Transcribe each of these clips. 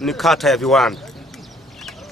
ni kata ya viwanda,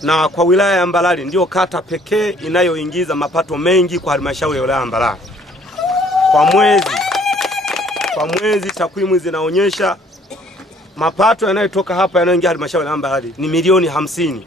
na kwa wilaya ya Mbarali ndiyo kata pekee inayoingiza mapato mengi kwa halmashauri ya wilaya ya Mbarali. Kwa mwezi. Kwa mwezi takwimu zinaonyesha mapato yanayotoka hapa yanayoingia halmashauri ya Mbarali ni milioni hamsini.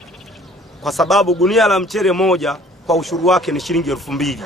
Kwa sababu gunia la mchele moja kwa ushuru wake ni shilingi elfu mbili.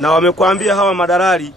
Na wamekwambia hawa madalali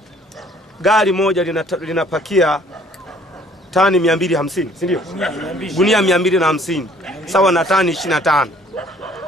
gari moja linapakia linapakia tani 250 si ndio? Gunia 250 sawa na tani 25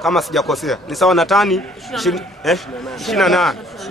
kama sijakosea, ni sawa na tani ishirini- eh,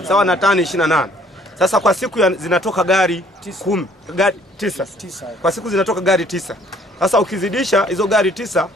sawa na tani 28. Sasa kwa siku ya, zinatoka gari kumi, gari tisa. Kwa siku zinatoka gari tisa. Sasa ukizidisha hizo gari tisa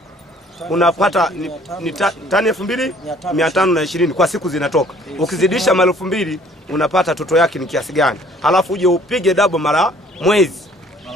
unapata ni, ni ta, tani elfu mbili mia tano na ishirini kwa siku zinatoka. Ukizidisha mara elfu mbili unapata toto yake ni kiasi gani, halafu uje upige dabo mara mwezi,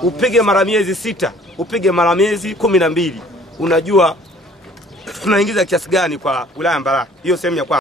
upige mara miezi sita, upige mara miezi kumi na mbili, unajua tunaingiza kiasi gani kwa wilaya ya Mbarali. Hiyo sehemu ya.